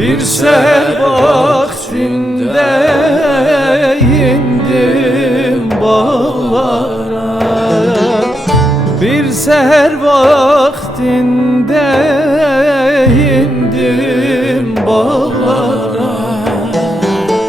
Bir seher vaktinde indim bağlara. Bir seher vaktinde indim bağlara.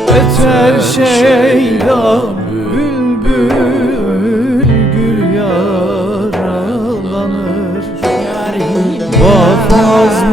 Öter şeydan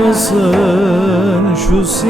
Mısın şu sinemde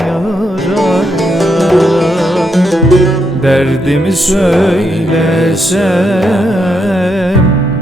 yaraya. Derdimi söylesem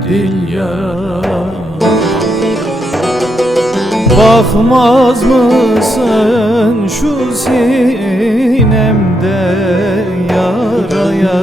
dil yara Bakmaz mısın şu sinemde yaraya?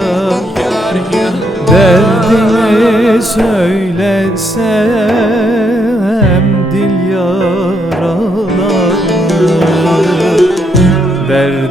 Derdimi söylesem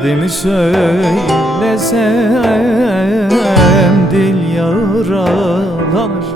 Derdimi söylesem dil yaralanır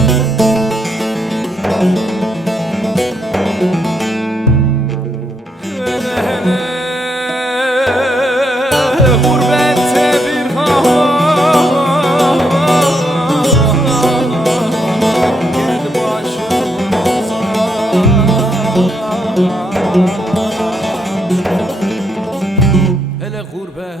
Hele gurbet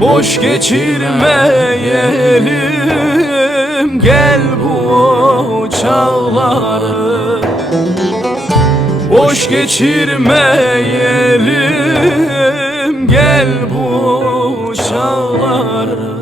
Boş geçirmeyelim. Gel bu çağları. Boş geçirmeyelim. Gel bu çağları.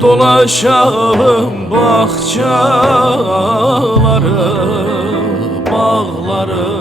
Dolaşalım bahçaları Bağları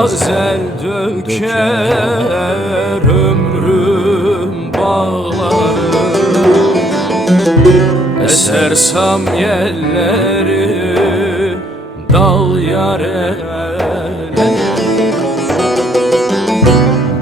gazel döker ömrüm bağları. Eser samyelleri dal yare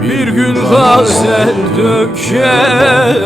Bir gün gazel döker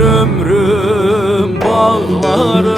ömrüm bağları.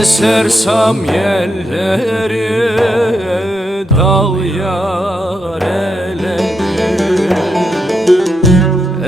Eser samyelleri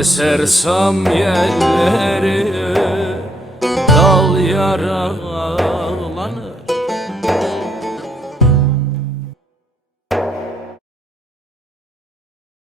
Eser samyelleri dal yaraları